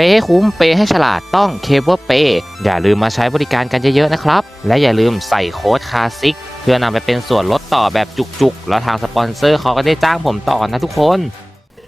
เปย์ให้คุ้มเปย์ให้ฉลาดต้องเคเบิลเปย์อย่าลืมมาใช้บริการกันเยอะๆนะครับ และอย่าลืมใส่โค้ดคลาสิกเพื่อนำไปเป็นส่วนลดต่อแบบจุกๆ แล้วทางสปอนเซอร์เขาก็ได้จ้างผมต่อนะทุกคน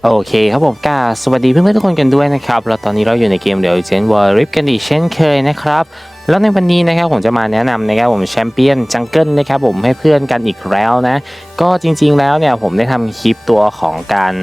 โอเคครับผมกาสวัสดีเพื่อนๆทุกคนกันด้วยนะครับ แล้วตอนนี้เราอยู่ในเกมเดี๋ยวเจนวอร์ริฟกันอีกเช่นเคยนะครับ แล้วในวันนี้นะครับผมจะมาแนะนำนะครับผมแชมเปี้ยนจังเกิลนะครับผมให้เพื่อนกันอีกแล้วนะ ก็จริงๆแล้วเนี่ยผมได้ทำคลิปตัวของการ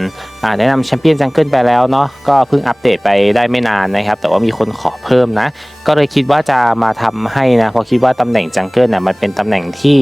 แนะนำแชมเปี้ยนจังเกิลไปแล้วเนาะก็เพิ่งอัปเดตไปได้ไม่นานนะครับ แต่ว่ามีคนขอเพิ่มนะ ก็เลยคิดว่าจะมาทำให้นะเพราะคิดว่าตำแหน่งจังเกิลน่ะมันเป็นตำแหน่งที่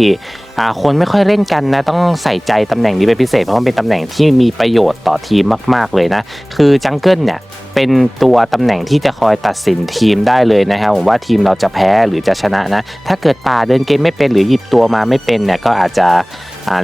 อาคนไม่ค่อยเล่นกันนะต้องใส่ใจตำแหน่งนี้เป็นพิเศษเพราะมันเป็นตำแหน่งที่มีประโยชน์ต่อทีมมาก ๆเลยนะคือจังเกิลเนี่ย เป็นตัวตำแหน่งที่จะคอยตัดสินทีมได้เลยนะครับผมว่าทีมเราจะแพ้หรือจะชนะนะ ถ้าเกิดป่าเดินเกมไม่เป็นหรือหยิบตัวมาไม่เป็นเนี่ยก็อาจจะ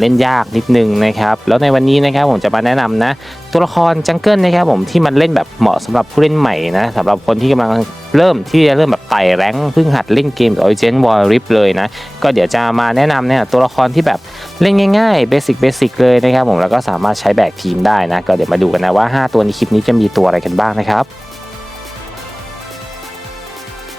เล่นยากนิดนึงนะครับ แล้วในวันนี้นะครับผมจะมาแนะนำนะตัวละครจังเกิลนะครับผมที่มันเล่นแบบเหมาะสำหรับผู้เล่นใหม่นะสำหรับคนที่กำลังเริ่มที่จะเริ่มแบบไต่แรงเพิ่งหัดเล่นเกม Origin War Rift เลยนะ ก็เดี๋ยวจะมาแนะนำเนี่ยตัวละครที่แบบเล่นง่ายๆเบสิกเบสิกเลยนะครับผมแล้วก็สามารถใช้แบกทีมได้นะ ก็เดี๋ยวมาดูกันนะว่า 5 ตัวในคลิปนี้จะมีตัวอะไรกันบ้างนะครับ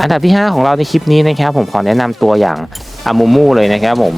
อันดับที่ 5 ของเราในคลิปนี้นะครับผมขอแนะนำตัวอย่าง อามูมูเลยนะครับผม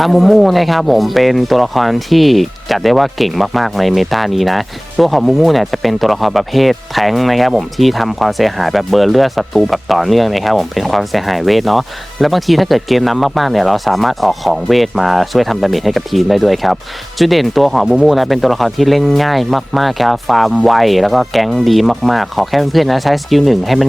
อามูมูนะครับผมเป็นตัวละครที่จัดได้ว่าเก่งมากๆในเมตานี้นะ ตัวของมูมูเนี่ยจะเป็นตัวละครประเภทแทงค์นะครับผมที่ทำความเสียหายแบบเบิร์นเลือดศัตรูแบบต่อเนื่องนะครับผมเป็นความเสียหายเวทเนาะแล้วบางทีถ้าเกิดเกมน้ำมากๆเนี่ยเราสามารถออกของเวทมาช่วยทำดาเมจให้กับทีมได้ด้วยครับจุดเด่นตัวของมูมูนะเป็นตัวละครที่เล่นง่ายมากๆครับฟาร์มไวแล้วก็แก๊งดีมากๆ ขอแค่เพื่อนๆนะใช้สกิลหนึ่งให้แ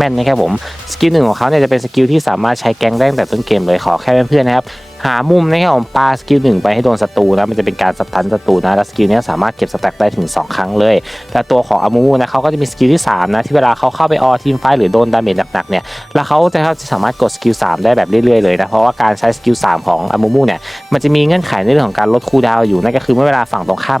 ม่นๆนะครับผมสกิลหนึ่งของเขาเนี่ยจะเป็นสกิลที่สามารถใช้แก๊งได้ตั้งแต่ต้นเกมเลยขอแค่เพื่อนๆนะครับ หามุมนะครับผมปาสกิลหนึ่งไปให้โดนศัตรูนะมันจะเป็นการสตันศัตรูนะแล้วสกิลนี้สามารถเก็บสแต็กได้ถึง 2 ครั้งเลยและตัวของอามูมูนะเขาก็จะมีสกิลที่3นะที่เวลาเขาเข้าไปออทีมไฟหรือโดนดาเมจหนักๆเนี่ยแล้วเขาจะสามารถกดสกิล3ได้แบบเรื่อยๆเลยนะเพราะว่าการใช้สกิล3ของอามูมูเนี่ยมันจะมีเงื่อนไขในเรื่องของการลดคูดาวอยู่นั่นก็คือเมื่อเวลาฝั่งตรงข้าม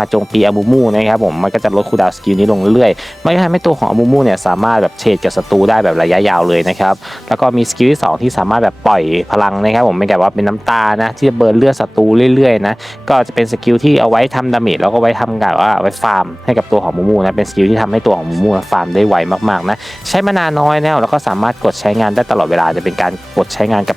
มาโจมตีอามูมูนะครับผมมันก็จะลดคูดาวสกิลนี้ลงเรื่อยๆไมันก็ทำให้ตัวของอามูมูเนี่ยสามารถแบบเฉดกับศัตรูได้แบบระยะยาวเลยนะครับแล้วก็มีสกิลที่สองที่สามารถแบบปล่อยพลังนะครับผมเป็นแบบว่าเป็นน้ำตานะที่จะเบิร์นเลือดศัตรูเรื่อยๆนะก็จะเป็นสกิลที่เอาไว้ทำดาเมจแล้วก็ไว้ทำแบบว่าไว้ฟาร์มให้กับตัวของมูมูนะเป็นสกิลที่ทำให้ตัวของมูมูฟาร์มได้ไวมากๆนะใช้มานานน้อยแล้วแล้วก็สามารถกดใช้งานได้ตลอดเวลาจะเป็นการกดใช้งานกับ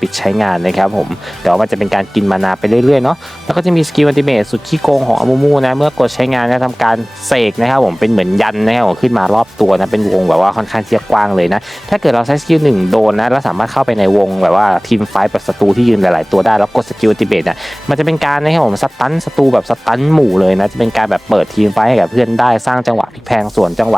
ปิดใช้งานนะครับผมแต่ว่ามันจะเป็นการกินมานาไปเรื่อยๆเนาะแล้วก็จะมีสกิลอันติเมทสุดขี้โกงของอมูมูนะเมื่อกดใช้งานนะทำการเสกนะครับผมเป็นเหมือนยันนะครับผมขึ้นมารอบตัวนะเป็นวงแบบว่าค่อนข้างที่จะกว้างเลยนะถ้าเกิดเราใช้สกิลหนึ่งโดนนะแล้วสามารถเข้าไปในวงแบบว่าทีมไฟท์แบบศัตรูที่ยืนหลายๆตัวได้แล้วกดสกิลติเบตเนี่ยมันจะเป็นการนะครับผมสตันศัตรูแบบสตันหมู่เลยนะจะเป็นการแบบเปิดทีมไฟให้กับเพื่อนได้สร้างจังหวะพลิกแพงส่วนจังหว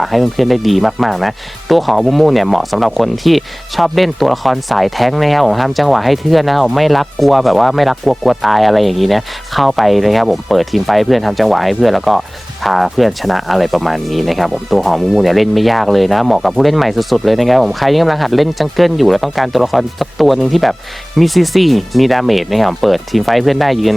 ะให้เพื่อนๆได้ดีมากๆนะตัวของมูมูเนี่ยเหมาะสำหรับคนที่ชอบเล่นตัวละครสายแท้งนะครับผมทำจังหวะให้เพื่อนนะครับผมไม่รักกลัวแบบว่าไม่รักกลัวกลัวตายอะไรอย่างนี้นะเข้าไปนะครับผมเปิดทีมไฟให้เพื่อนทำจังหวะให้เพื่อนแล้วก็พาเพื่อนชนะอะไรประมาณนี้นะครับผมตัวของมูมูเนี่ยเล่นไม่ยากเลยนะเหมาะกับผู้เล่นใหม่สุดๆเลยนะครับผมใครที่กำลังหัดเล่นจังเกิลอยู่แล้วต้องการตัวละครสักตัวหนึ่งที่แบบมีซีซีมีดาเมจนะครับเปิดทีมไฟเพื่อนได้ยืน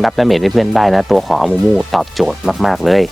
รับดาเมจให้เพื่อนได้นะ ตัวของมูมูตอบโจทย์มาก ๆ เลย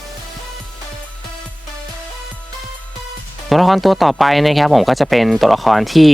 ตัวละครตัวต่อไปนะครับผมก็จะเป็นตัวละครที่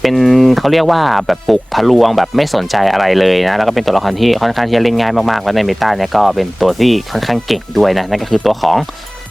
เป็นเขาเรียกว่าแบบปลุกทะลวงแบบไม่สนใจอะไรเลยนะแล้วก็เป็นตัวละครที่ค่อนข้างที่จะเล่นง่ายมากๆแล้วในเมตาเนี่ยก็เป็นตัวที่ค่อนข้างเก่งด้วยนะนั่นก็คือตัวของ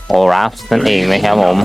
โอราฟนั่นเองนะครับผม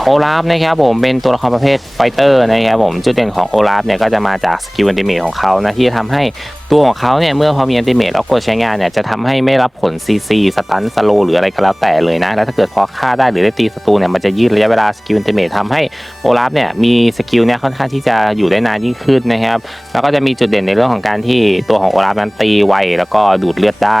โอราฟนะครับผมเป็นตัวละครประเภทไฟเตอร์นะครับผมจุดเด่นของโอราฟเนี่ยก็จะมาจากสกิลอันติเมทของเขานะที่จะทำให้ ตัวของเขาเนี่ยเมื่อพอมีอันติเมทแล้วกดใช้งานเนี่ยจะทำให้ไม่รับผล CC สตันสโลหรืออะไรก็แล้วแต่เลยนะ แล้วถ้าเกิดพอฆ่าได้หรือได้ตีศัตรูเนี่ยมันจะยืดระยะเวลาสกิลอันติเมททำให้โอลาฟเนี่ยมีสกิลเนี่ยค่อนข้างที่จะอยู่ได้นานยิ่งขึ้นนะครับแล้วก็จะมีจุดเด่นในเรื่องของการที่ตัวของโอลาฟนั้นตีไวแล้วก็ดูดเลือดได้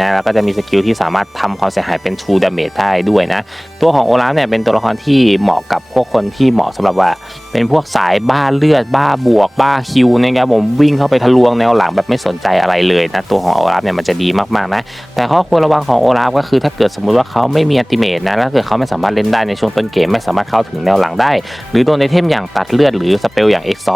นะแล้วก็จะมีสกิลที่สามารถทำความเสียหายเป็นทูดาเมจได้ด้วยนะตัวของโอลาฟเนี่ยเป็นตัวละครที่เหมาะกับพวกคนที่เหมาะสำหรับว่า เป็นพวกสายบ้าเลือดบ้าบวกบ้าคิวนะครับผมวิ่งเข้าไปทะลวงแนวหลังแบบไม่สนใจอะไรเลยนะตัวของโอลาฟเนี่ยมันจะดีมากๆนะแต่ข้อควรระวังของโอลาฟก็คือถ้าเกิดสมมุติว่าเขาไม่มีอัติเมตนะแล้วถ้าเกิดเขาไม่สามารถเล่นได้ในช่วงต้นเกมไม่สามารถเข้าถึงแนวหลังได้ หรือโดนไอเทมอย่างตัดเลือดหรือสเปลอย่างเอ็กซอ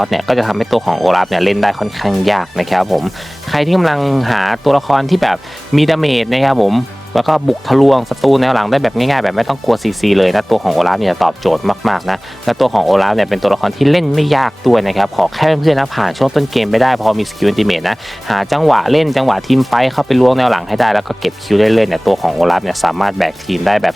สเนี่ยก็จะทำให้ตัวของโอลาฟเนี่ยเล่นได้ค่อนข้างยากนะครับผมใครที่กำลังหาตัวละครที่แบบมีดาเมจนะครับผม แล้วก็บุกทะลวงศัตรูแนวหลังได้แบบง่ายๆ แบบไม่ต้องกลัวซีซีเลยนะตัวของโอลาฟเนี่ยตอบโจทย์มากๆนะและตัวของโอลาฟเนี่ยเป็นตัวละครที่เล่นไม่ยากด้วยนะครับขอแค่เพื่อนๆนะผ่านช่วงต้นเกมไปได้พอมีสกิลอินติเมตนะหาจังหวะเล่นจังหวะทีมไฟเข้าไปล้วงแนวหลังให้ได้แล้วก็เก็บคิวได้เลยเนี่ยตัวของโอลาฟเนี่ยสามารถแบกทีมได้แบบ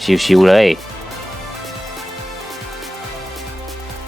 ชิวๆเลย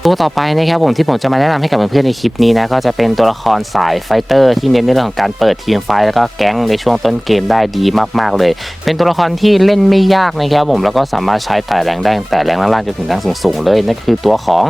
ตัวต่อไปนะครับผมที่ผมจะมาแนะนำให้กับเพื่อนๆในคลิปนี้นะก็จะเป็นตัวละครสายไฟเตอร์ที่เน้นในเรื่องของการเปิดทีมไฟแล้วก็แก๊งในช่วงต้นเกมได้ดีมากๆเลย เป็นตัวละครที่เล่นไม่ยากนะครับผมแล้วก็สามารถใช้ไต่แรงได้แต่แรงล่างๆจนถึงแรงสูงๆเลยนั่นคือตัวของ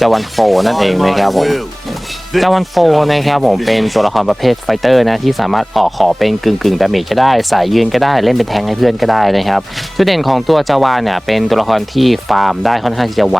จาวันโฟนั่นเองนะครับผมเจ้าวันโฟนะครับผมเป็นตัวละครประเภทไฟเตอร์นะที่สามารถออกขอเป็นกึ่งกึ่งดาเมจก็ได้สายยืนก็ได้เล่นเป็นแทงค์ให้เพื่อนก็ได้นะครับจุดเด่นของตัวจาวานเนี่ยเป็นตัวละครที่ฟาร์มได้ค่อนข้างที่จะไว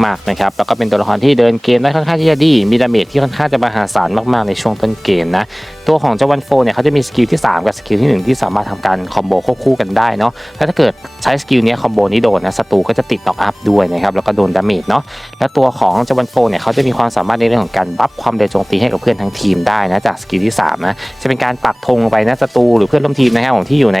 มากๆนะครับแล้วก็เป็นตัวละครที่เดินเกมได้ค่อนข้างที่จะดีมีดาเมจที่ค่อนข้างจะมหาศาลมากๆในช่วงต้นเกมนะตัวของเจ้าวันโฟเนี่ยเขาจะมีสกิลที่ 3 กับสกิลที่ 1 ที่สามารถทำการคอมโบควบคู่กันได้เนาะแล้วถ้าเกิดใช้สกิลเนี้ยคอมโบนี้โดนนะศัตรูก็จะติดน็อกอัพด้วยนะครับแล้วก็โดนดาเมจเนาะและตัวของจาวันโฟเนี่ยเขาจะมีความสามารถในเรื่องของการบัฟความเร็วโจมตีให้กับเพื่อนทั้งทีมได้นะจากสกิลที่3นะจะเป็นการปักธงไปนะศัตรูหรือเพื่อนร่วมทีมนะครับของที่อยู่ใน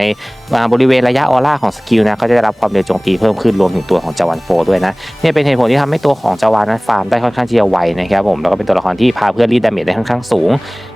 บริเวณระยะออร่าของสกิลนะเขาจะได้รับความเร็วโจมตีเพิ่มขึ้นรวมถึงตัวของจาวันโฟด้วยนะนี่เป็นเหตุผลที่ทำให้ตัวของจาวานนั้นฟาร์มได้ค่อนข้างที่จะไวนะครับผมแล้วก็เป็นตัวละครที่พาเพื่อนรีดดาเมจได้ค่อนข้างสูง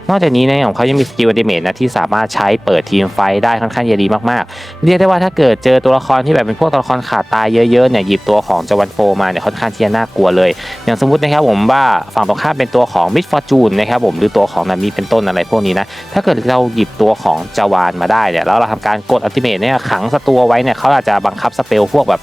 นอกจากนี้ในของเขายังมีสกิลอัติเมทนะที่สามารถใช้เปิดทีมไฟได้ค่อนข้างจะดีมากๆ เรียกได้ว่าถ้าเกิดเจอตัวละครที่แบบเป็นพวกตัวละครขาดตายเยอะๆเนี่ยหยิบตัวของจวันโฟมาเนี่ยค่อนข้างที่จะน่ากลัวเลย อย่างสมมตินะครับผมว่าฝั่งตรงข้ามเป็นตัวของมิดฟอร์จูนนะครับผมหรือตัวของนามีเป็นต้นอะไรพวกนี้นะถ้าเกิดเราหยิบตัวของจวานมาได้เนี่ยแล้วเราทำการกดอัลติเมทเนี่ยขังศัตรูไว้เนี่ยเขาอาจจะบังคับสเปลพวกแบบ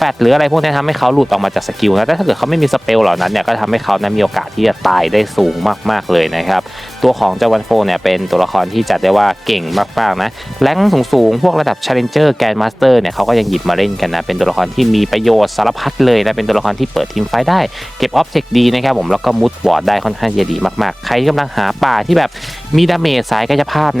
ฟดหรืออะไรพวกนี้ทำให้เขาหลุดออกมาจากสกิลนะแต่ถ้าเกิดเขาไม่มีสเปลเหล่านั้นเนี่ยก็ทำให้เขานั้นมีโอกาสที่จะตายได้สูงมากๆเลยนะครับตัวของเจาวันโฟเนี่ยเป็นตัวละครที่จัดได้ว่าเก่งมากๆนะแรงสูงๆพวกระดับ Challenger Grand Master เนี่ยเขาก็ยังหยิบมาเล่นกันนะเป็นตัวละครที่มีประโยชน์สารพัดเลยนะเป็นตัวละครที่เปิดทีมไฟได้เก็บออบเจกต์ดีนะครับผมแล้วก็มุดวอร์ดได้ค่อนข้างจะดีมากๆ ใครที่กำลังหาป่าที่แบบมีดาเมจสายกายภาพเ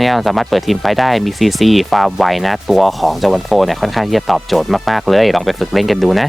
นี่ยสามารถเปิดทีมไฟได้มี CC ฟาร์มไวนะตัวของจาวันโฟเนี่ยค่อนข้างที่จะตอบโจทย์มากๆเลยลองไปฝึกเล่นกันดูนะ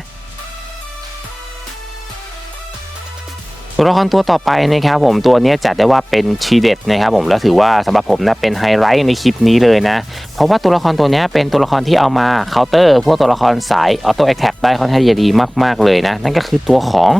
ตัวละครตัวต่อไปนะครับผมตัวนี้จัดได้ว่าเป็นชีเด็ดนะครับผมแล้วถือว่าสำหรับผมนะเป็นไฮไลท์ในคลิปนี้เลยนะ เพราะว่าตัวละครตัวนี้เป็นตัวละครที่เอามาเคาน์เตอร์พวกตัวละครสายออโต้แอคแท็กได้ค่อนข้างจะดีมากๆเลยนะ นั่นก็คือตัวของ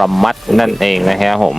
รัมมัดนั่นเองนะครับผม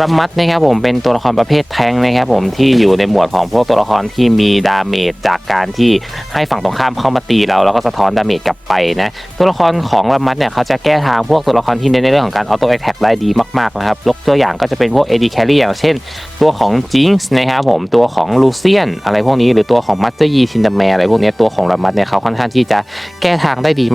รัมมัดนะครับผมเป็นตัวละครประเภทแทงนะครับผมที่อยู่ในหมวดของพวกตัวละครที่มีดาเมจจากการที่ให้ฝั่งตรงข้ามเข้ามาตีเราแล้วก็สะท้อนดาเมจกลับไปนะตัวละครของรัมมัดเนี่ยเขาจะแก้ทางพวกตัวละครที่เน้นในเรื่องของการออโต้แอ t แทกได้ดีมากๆนะครับยกตัวอย่างก็จะเป็นพวก AD Carry อย่างเช่น ตัวของจิงส์นะครับผมตัวของลูเซียนอะไรพวกนี้หรือตัวของมัตเตอร์ยีทินดาแมอะไรพวกนี้ตัวของรัมมัดเนี่ยเขาค่อนข้างที่จะแก้ทางได้ดี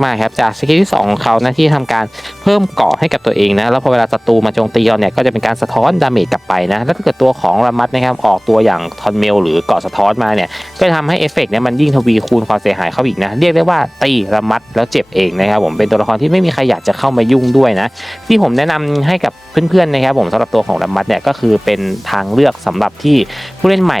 มากๆครับจากสกิลที่สองของเขานะที่ทำการเพิ่มเกาะให้กับตัวเองนะแล้วพอเวลาศัตรูมาโจมตีเราเนี่ยก็จะเป็นการสะท้อนดาเมจกลับไปนะ แล้วถ้าเกิดตัวของรามัดนะครับออกตัวอย่างทอนเมลหรือเกาะสะท้อนมาเนี่ย ก็จะทำให้เอฟเฟกต์เนี่ยมันยิ่งทวีคูณความเสียหายเข้าอีกนะ เรียกได้ว่าตีรามัดแล้วเจ็บเองนะครับผมเป็นตัวละครที่ไม่มีใครอยากจะเข้ามายุ่งด้วยนะ ที่ผมแนะนำให้กับเพื่อนๆนะครับผมสำหรับตัวของรามัดเนี่ยก็คือเป็นทางเลือกสำหรับที่ผู้เล่นใหม่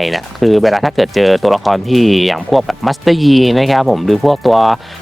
เนี่ยคือเวลาถ้าเกิดเจอตัวละครที่อย่างพวกแบบมัสเตอร์ยีนะครับผมหรือพวกตัว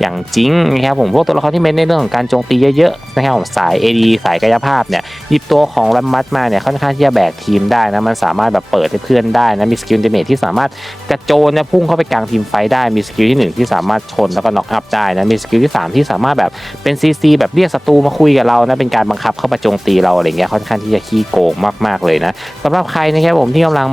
อย่างจิงนะครับผมพวกตัวละครที่เน้นในเรื่องของการโจมตีเยอะๆนะครับผมสาย AD สายกายภาพเนี่ยหยิบตัวของรัมมัดมาเนี่ยค่อนข้างที่จะแบกทีมได้นะมันสามารถแบบเปิดให้เพื่อนได้นะมีสกิลเดเมจที่สามารถกระโจนเนี่ยพุ่งเข้าไปกลางทีมไฟได้มีสกิลที่หนึ่งที่สามารถชนแล้วก็น็อกอัพได้นะมีสกิลที่สามที่สามารถแบบเป็นซีซีแบบเรียกศัตรูมาคุยกับเรานะเป็นการบังคับเข้ามาโจมตีเราอะไรเงี้ยค่อนข้างที่จะขี้โกงมากๆเลยนะสำหรับใครนะครับผมที่กำลัง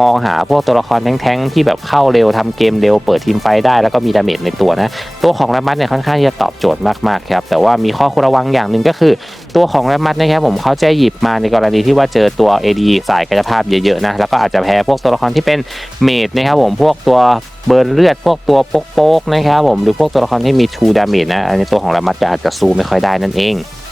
มองหาพวกตัวละครแท้งๆที่แบบเข้าเร็วทำเกมเร็วเปิดทีมไฟได้แล้วก็มีดาเมจในตัวนะตัวของรัมมัดเนี่ยค่อนข้างจะตอบโจทย์มากๆครับแต่ว่ามีข้อควรระวังอย่างหนึ่งก็คือ ตัวของแรมัดนะครับผมเขาจะหยิบมาในกรณีที่ว่าเจอตัว AD สายกายภาพเยอะๆนะแล้วก็อาจจะแพ้พวกตัวละครที่เป็นเมดนะครับผมพวกตัวเบิร์นเลือดพวกตัวโป๊กๆนะครับผมหรือพวกตัวละครที่มีชูดาเมจนะอันนี้ตัวของรมมัดจะอาจจะสู้ไม่ค่อยได้นั่นเอง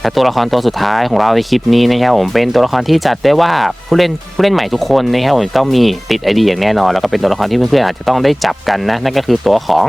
และตัวละครตัวสุดท้ายของเราในคลิปนี้นะครับผมเป็นตัวละครที่จัดได้ว่าผู้เล่นผู้เล่นใหม่ทุกคนนะครับผมต้องมีติดไอดีอย่างแน่นอน แล้วก็เป็นตัวละครที่เพื่อนๆอาจจะต้องได้จับกันนะนั่นก็คือตัวของ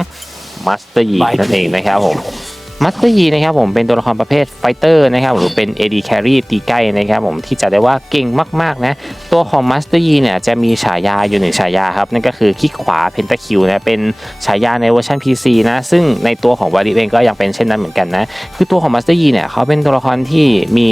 มาสเตอร์ยีนั่นเองนะครับผม มัตเตอร์ยีนะครับผมเป็นตัวละครประเภทไฟเตอร์นะครับหรือเป็น AD Carry ตีใกล้นะครับผมที่จะได้ว่าเก่งมากๆนะตัวของมัสเตอร์ยีเนี่ยจะมีฉายาอยู่หนึ่งฉายาครับนั่นก็คือคลิกขวาเพนตาคิวนะเป็นฉายาในเวอร์ชัน PC นะซึ่งในตัวของวาริเองก็ยังเป็นเช่นนั้นเหมือนกันนะคือตัวของมัสเตอร์ยีเนี่ยเขาเป็นตัวละครที่มี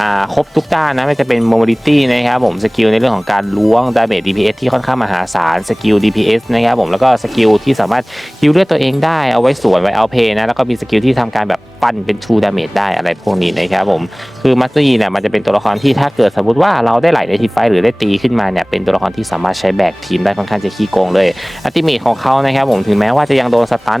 อ่าครบทุกด้านนะไม่ว่าจะเป็นโมบิลิตี้นะครับผมสกิลในเรื่องของการล้วงดาเมจ DPS ที่ค่อนข้างมหาศาลสกิล DPS นะครับผมแล้วก็สกิลที่สามารถฮิลเลือดตัวเองได้เอาไว้สวนไว้เอาเพนะแล้วก็มีสกิลที่ทำการแบบ ปั้นเป็น True Damage ได้อะไรพวกนี้นะครับผมคือมัสเตอร์ยีเนี่ยมันจะเป็นตัวละครที่ถ้าเกิดสมมติว่าเราได้ไหลในทีไฟหรือได้ตีขึ้นมาเนี่ยเป็นตัวละครที่สามารถใช้แบกทีมได้ค่อนข้างจะขี้โกงเลยอัติเมทของเขานะครับผมถึงแม้ว่าจะยังโดนสตัน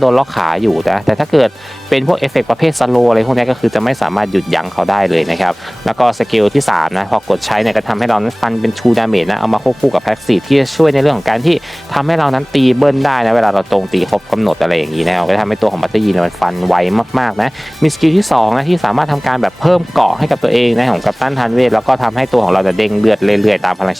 โดนล็อกขาอยู่นะแต่ถ้าเกิดเป็นพวกเอฟเฟกต์ประเภทสโลอะไรพวกนี้ก็คือจะไม่สามารถหยุดยั้งเขาได้เลยนะครับแล้วก็สกิลที่3นะพอกดใช้เนี่ยก็ทำให้เรานั้นฟันเป็นชูดาเมจนะเอามาควบคู่กับแพ็กซีที่จะช่วยในเรื่องของการที่ทำให้เรานั้นตีเบิ้ลได้นะเวลาเราตรงตีครบกำหนดอะไรอย่างนี้นะก็ทำให้ตัวของบัตตอร์ยีนมันฟันไวมากๆนะมีสกิลที่2นะที่สามารถทำการแบบเพิ่มเกาะให้กับตัวเองนะของกัปตันทันเวทแล้วก็ทำให้ตัวของเราจะเด้งเลือดเรื่อยๆตามพลัง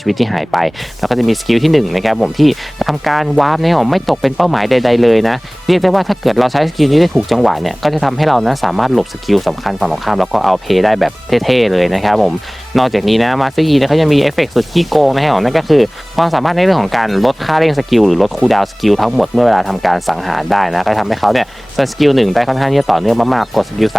ชีวิตที่หายไป แล้วก็จะมีสกิลที่หนึ่งนะครับผมที่ทำการวาร์ปนะครับผมไม่ตกเป็นเป้าหมายใด ๆเลยนะเรียกได้ว่าถ้าเกิดเราใช้สกิลนี้ได้ถูกจังหวะเนี่ยก็จะทำให้เรานะสามารถหลบสกิลสำคัญฝั่งตรงข้ามแล้วก็เอาเพย์ได้แบบเท่ๆเลยนะครับผม นอกจากนี้นะมาสเตอร์ยีนี่ยเขายังมีเอฟเฟกต์สุดขี้โกงนะครับผมนั่นก็คือ ความสามารถในเรื่องของการลดค่าเร่งสกิลหรือลดคูดาวสกิลทั้งหมดเมื่อเวลาทำการสังหารได้นะก็ทำให้เขาเนี่ยสกิลหนึ่งได้ค่อนข้างที่จะต่อเนื่องมากๆกดสกิลส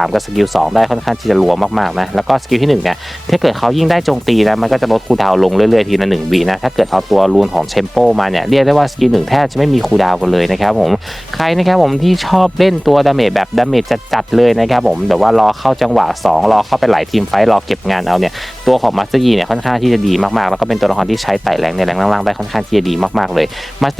ามกับสกิลสองได้ค่อนข้างที่จะรัวมากๆนะแล้วก็สกิลที่หนึ่งเนี่ยถ้าเกิดเขายิ่งได้โจมตีนะมันก็จะลดคูดาวลงเรื่อยๆทีละหนึ่งวินะถ้าเกิดเอาตัวรูนของเชมโปมาเนี่ยเรียกได้ว่าสกิลหนึ่งแทบจะไม่มีคูดาวกันเลยนะครับผมใครนะครับผมที่ชอบเล่นตัวดาเมจแบบดาเมจจัดๆเลยนะครับผมแบบว่ารอเข้าจังหวะสองรอเข้าไปหลายทีมไฟท์รอเก็บงานเอาเนี่ยตัวของมาสเตอร์ยีเนี่ยค่อนข้างที่จะดีมากๆ แล้วก็เป็นตัวละครที่ใช้ไต่แรงในแรงล่างๆได้ค่อนข้างที่จะดีมากๆเลยมาสเต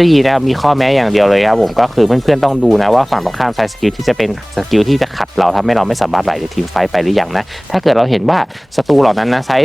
อร์ยีนะครับมีข้อแม้อย่างเดียวเลยครับผมก็คือเพื่อนๆต้องดูนะว่าฝั่งตรงข้ามใช้สกิลที่จะเป็นสกิลที่จะขัดเราทำให้เราไม่สามารถไหลในทีมไฟไปหรือยังนะถ้าเกิดเราเห็นว่าศัตรูเหล่านั้นนะใช้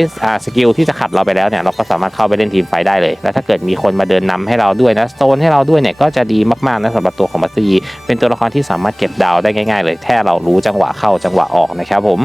สกิลที่จะขัดเราไปแล้วเนี่ยเราก็สามารถเข้าไปเล่นทีมไฟได้เลย แล้วถ้าเกิดมีคนมาเดินนำให้เราด้วยนะโซนให้เราด้วยเนี่ยก็จะดีมากๆนะสำหรับตัวของมาสเตอร์ยีเป็นตัวละครที่สามารถเก็บดาวได้ง่ายๆ เลยแค่เรารู้จังหวะเข้าจังหวะออกนะครับผม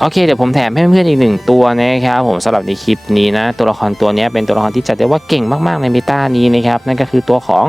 โอเคเดี๋ยวผมแถมให้เพื่อนอีกหนึ่งตัวนะครับผมสำหรับในคลิปนี้นะ ตัวละครตัวนี้เป็นตัวละครที่จัดได้ว่าเก่งมากๆในเมตานี้นะครับนั่นก็คือตัวของ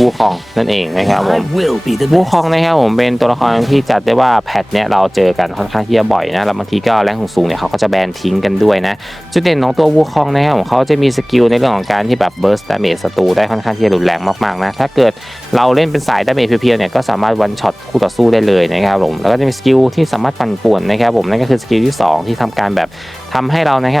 วูคองนั่นเองนะครับผม I will be the วูค best. องนะครับผมเป็นตัวละครที่จัดได้ว่าแพทเนี้ยเราเจอกันค่อนข้างที่จะบ่อยนะแล้วบางทีก็แรงสูงๆเนี่ยเขาก็จะแบนทิ้งกันด้วยนะจุดเด่นของตัววูคองนะครับผมเขาจะมีสกิลในเรื่องของการที่แบบเบิร์สดาเมจศัตรูได้ค่อนข้างที่จะรุนแรงมากๆนะถ้าเกิดเราเล่นเป็นสายดาเมจเพียวๆเนี่ยก็สามารถวันช็อตคู่ต่อสู้ได้เลยนะครับผมแล้วก็จะมีสกิลที่สามารถปั่นป่วนนะครับผมนั่นก็คือสกิลที่สองที่ทำการแบบ ทำให้เรานะครั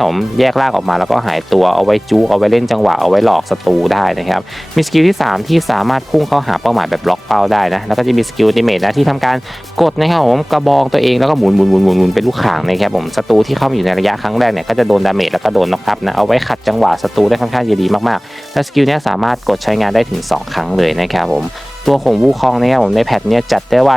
บผมแยกลางออกมาแล้วก็หายตัวเอาไว้จู๊เอาไว้เล่นจังหวะเอาไว้หลอกศัตรูได้นะครับมีสกิลที่ 3 ที่สามารถพุ่งเข้าหาเป้าหมายแบบล็อกเป้าได้นะแล้วก็จะมีสกิลดิเมทนะที่ทำการกดนะครับผมกระบองตัวเองแล้วก็หมุนหมุนหมุนหมุนหมุนเป็นลูกข่างนะครับผมศัตรูที่เข้ามาอยู่ในระยะครั้งแรกเนี่ยก็จะโดนดาเมจแล้วก็โดนน็อกอัพนะเอาไว้ขัดจังหวะศัตรูได้ค่อนข้างจะดีมากๆและสกิลนี้สามารถกดใช้งานได้ถึง 2 ครั้งเลยนะครับผม ตัวของวูคองนะครับผมในแพทเนี้ยจัดได้ว่า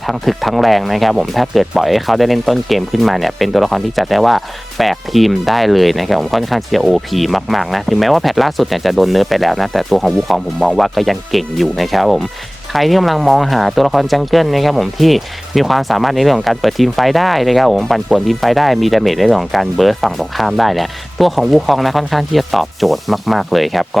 ทั้งถึกทั้งแรงนะครับผมถ้าเกิดปล่อยให้เขาได้เล่นต้นเกมขึ้นมาเนี่ยเป็นตัวละครที่จัดได้ว่าแบกทีมได้เลยนะครับผมค่อนข้างที่จะ OP มากๆนะถึงแม้ว่าแพทล่าสุดเนี่ยจะโดนเนื้อไปแล้วนะแต่ตัวของวูคองผมมองว่าก็ยังเก่งอยู่นะครับผมใครที่กำลังมองหาตัวละครจังเกิลนะครับผมที่มีความสามารถในเรื่องของการเปิดทีมไฟได้นะครับผมปั่นป่วนทีมไฟได้มีดาเมจในเรื่องของการเบิร์สฝั่งตรงข้ามได้เนี่ยตัวของวูคองนะค่อนข้างที่จะตอบโจทย์มาก ๆเลยครับก็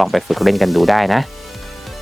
ลองไปฝึกเล่นกันดูได้นะ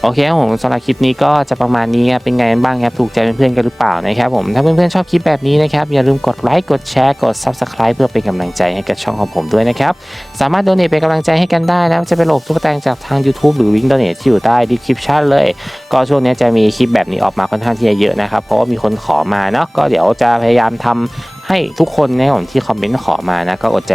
โอเคครับผมสำหรับคลิปนี้ก็จะประมาณนี้ครับเป็นไงกันบ้างครับถูกใจเพื่อนๆกันหรือเปล่านะครับผมถ้าเพื่อนๆชอบคลิปแบบนี้นะครับอย่าลืมกดไลค์กดแชร์กด Subscribe เพื่อเป็นกำลังใจให้กับช่องของผมด้วยนะครับสามารถโดเนทเป็นกำลังใจให้กันได้นะจะเป็นโหลดทุกแตงจากทาง YouTube หรือลิงก์โดเนทที่อยู่ใต้ดีคริปชันเลย ก็ช่วงนี้จะมีคลิปแบบนี้ออกมาค่อนข้างที่จะเยอะนะครับเพราะว่ามีคนขอมาเนาะก็เดี๋ยวจะพยายามทำ ให้ทุกคนนะครับผมที่คอมเมนต์ขอมานะก็อดใจ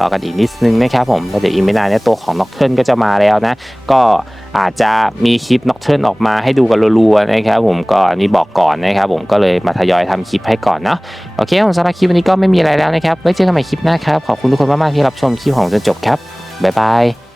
รอกันอีกนิดนึงนะครับผมแล้วเดี๋ยวอีกไม่นานเนี่ยตัวของน็อกเทิร์นก็จะมาแล้วนะ ก็อาจจะมีคลิปน็อกเทิร์นออกมาให้ดูกันรัวๆนะครับผมก็อันนี้บอกก่อนนะครับผมก็เลยมาทยอยทำคลิปให้ก่อนเนาะโอเคผมสำหรับคลิปวันนี้ก็ไม่มีอะไรแล้วนะครับไว้เจอกันใหม่คลิปหน้าครับขอบคุณทุกคนมากๆที่รับชมคลิปของจนจบครับบ๊ายบาย